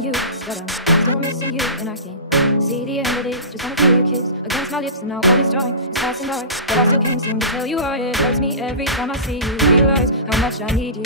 missing you, but I'm still missing you, and I can't see the end of this. Just wanna feel your kiss against my lips, and now all this time is passing by, but I still can't seem to tell you why it hurts me every time I see you. Realize how much I need you.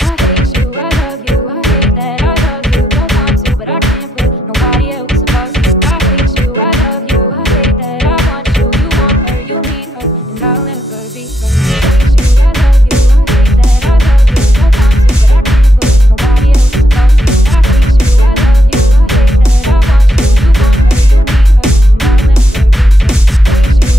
I hate you, I love you, I hate that I.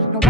No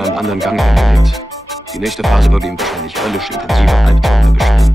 einem anderen Gang erlebt. Die nächste Phase würde ihm wahrscheinlich höllisch intensive Albträume beschreiben.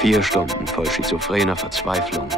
Vier Stunden voll schizophrener Verzweiflung.